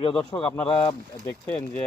প্রিয় দর্শক, আপনারা দেখছেন যে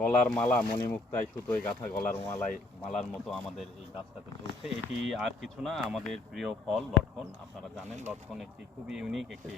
গলার মালা, মণিমুক্তায় সুতোয় গাঁথা গলার মালায়, মালার মতো আমাদের এই গাছটাতে চলছে। এটি আর কিছু না, আমাদের প্রিয় ফল, লটকন। আপনারা জানেন, লটকন একটি খুবই ইউনিক একটি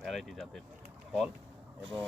ভ্যারাইটি জাতের ফল এবং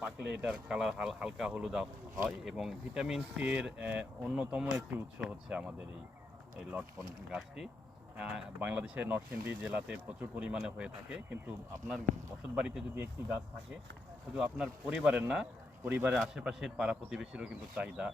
পাকলে এটার কালার হাল, হালকা হলুদ হয় এবং ভিটামিন সি এর অন্যতম একটি উৎস হচ্ছে আমাদের এই এই লটকন গাছটি। বাংলাদেশের নরসিংদী জেলাতে প্রচুর পরিমাণে হয়ে থাকে। কিন্তু আপনার বসত বাড়িতে যদি একটি গাছ থাকে, শুধু আপনার পরিবারের না, পরিবারের আশেপাশের পাড়া প্রতিবেশীরও কিন্তু চাহিদা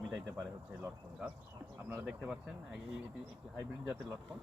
মিটাইতে পারে হচ্ছে লটকন গাছ। আপনারা দেখতে পাচ্ছেন এটি একটি হাইব্রিড জাতের লটকন।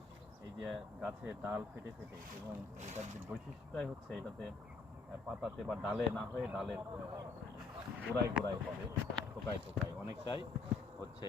এই যে গাছে ডাল ফেটে ফেটে এবং এটার যে বৈশিষ্ট্যটাই হচ্ছে এটাতে পাতাতে বা ডালে না হয়ে ডালের গোড়ায় গোড়ায় পড়ে টোকায় টোকায় অনেকটাই হচ্ছে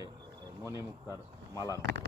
মণিমুক্তার মালার মতো।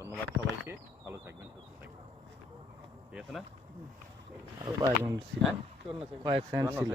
ধন্যবাদ সবাইকে। ভালো থাকবেন সুস্থ থাকবেন। ঠিক আছে না? কয়েকজন ছিল। হ্যাঁ? কয়েক ছিল।